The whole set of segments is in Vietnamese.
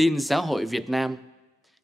tin giáo hội Việt Nam.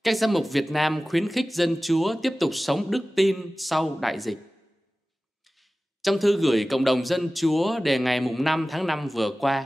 Các giám mục Việt Nam khuyến khích dân Chúa tiếp tục sống đức tin sau đại dịch. Trong thư gửi cộng đồng dân Chúa đề ngày mùng 5 tháng 5 vừa qua,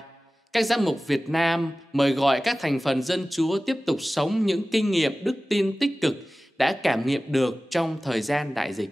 các giám mục Việt Nam mời gọi các thành phần dân Chúa tiếp tục sống những kinh nghiệm đức tin tích cực đã cảm nghiệm được trong thời gian đại dịch.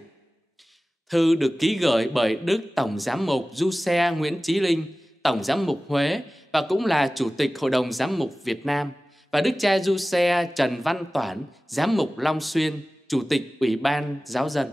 Thư được ký gửi bởi Đức Tổng Giám mục Du Xe Nguyễn Chí Linh, Tổng Giám mục Huế và cũng là Chủ tịch Hội đồng Giám mục Việt Nam và Đức cha Du Xe Trần Văn Toản, Giám mục Long Xuyên, Chủ tịch Ủy ban Giáo dân.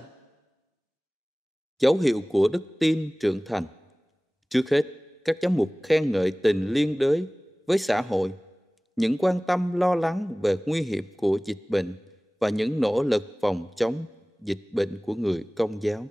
Dấu hiệu của đức tin trưởng thành Trước hết, các giám mục khen ngợi tình liên đới với xã hội, những quan tâm lo lắng về nguy hiểm của dịch bệnh và những nỗ lực phòng chống dịch bệnh của người công giáo.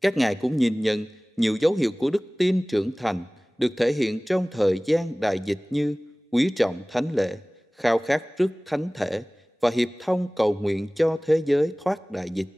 Các ngài cũng nhìn nhận nhiều dấu hiệu của đức tin trưởng thành được thể hiện trong thời gian đại dịch như quý trọng thánh lễ, khao khát trước thánh thể và hiệp thông cầu nguyện cho thế giới thoát đại dịch.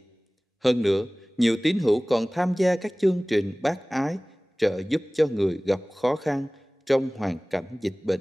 Hơn nữa, nhiều tín hữu còn tham gia các chương trình bác ái trợ giúp cho người gặp khó khăn trong hoàn cảnh dịch bệnh.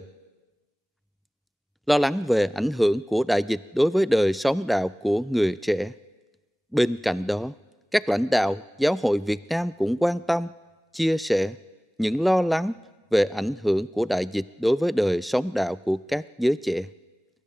Lo lắng về ảnh hưởng của đại dịch đối với đời sống đạo của người trẻ. Bên cạnh đó, các lãnh đạo giáo hội Việt Nam cũng quan tâm, chia sẻ những lo lắng về ảnh hưởng của đại dịch đối với đời sống đạo của các giới trẻ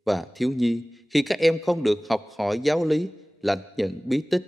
và thiếu nhi khi các em không được học hỏi giáo lý, lãnh nhận bí tích,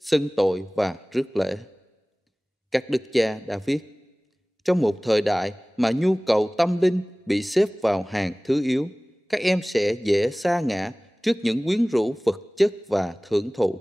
xưng tội và rước lễ. Các đức cha đã viết, trong một thời đại mà nhu cầu tâm linh bị xếp vào hàng thứ yếu, các em sẽ dễ xa ngã trước những quyến rũ vật chất và thưởng thụ,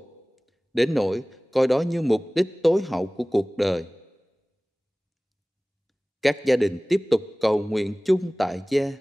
đến nỗi coi đó như mục đích tối hậu của cuộc đời. Các gia đình tiếp tục cầu nguyện chung tại gia.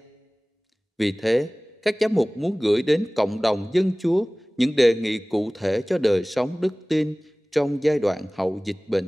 Vì thế, các giám mục muốn gửi đến cộng đồng dân chúa những đề nghị cụ thể cho đời sống đức tin trong giai đoạn hậu dịch bệnh.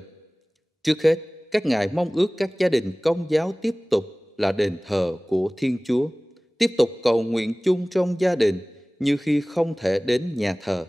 Trước hết, các ngài mong ước các gia đình công giáo tiếp tục là đền thờ của Thiên Chúa, tiếp tục cầu nguyện chung trong gia đình như khi không thể đến nhà thờ.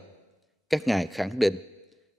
Các ngài khẳng định,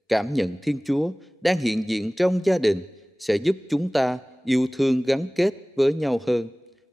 cảm nhận Thiên Chúa đang hiện diện trong gia đình sẽ giúp chúng ta yêu thương gắn kết với nhau hơn,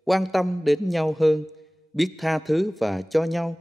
quan tâm đến nhau hơn, biết tha thứ và cho nhau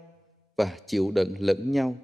và chịu đựng lẫn nhau.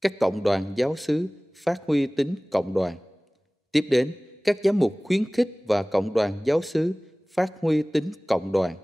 Các cộng đoàn giáo xứ phát huy tính cộng đoàn. Tiếp đến, các giám mục khuyến khích và cộng đoàn giáo xứ phát huy tính cộng đoàn,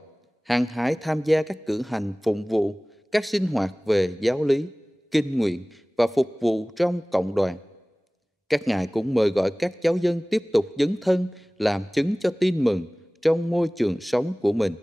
hàng hải tham gia các cử hành phụng vụ, các sinh hoạt về giáo lý, kinh nguyện và phục vụ trong cộng đoàn. Các ngài cũng mời gọi các giáo dân tiếp tục dấn thân làm chứng cho tin mừng trong môi trường sống của mình.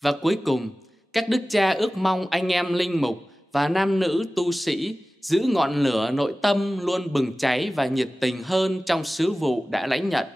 Và cuối cùng, các đức cha ước mong anh em linh mục và nam nữ tu sĩ giữ ngọn lửa nội tâm luôn bừng cháy và nhiệt tình hơn trong sứ vụ đã lãnh nhận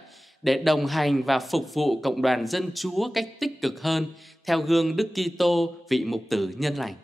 để đồng hành và phục vụ cộng đoàn dân Chúa cách tích cực hơn theo gương Đức Kitô vị mục tử nhân lành.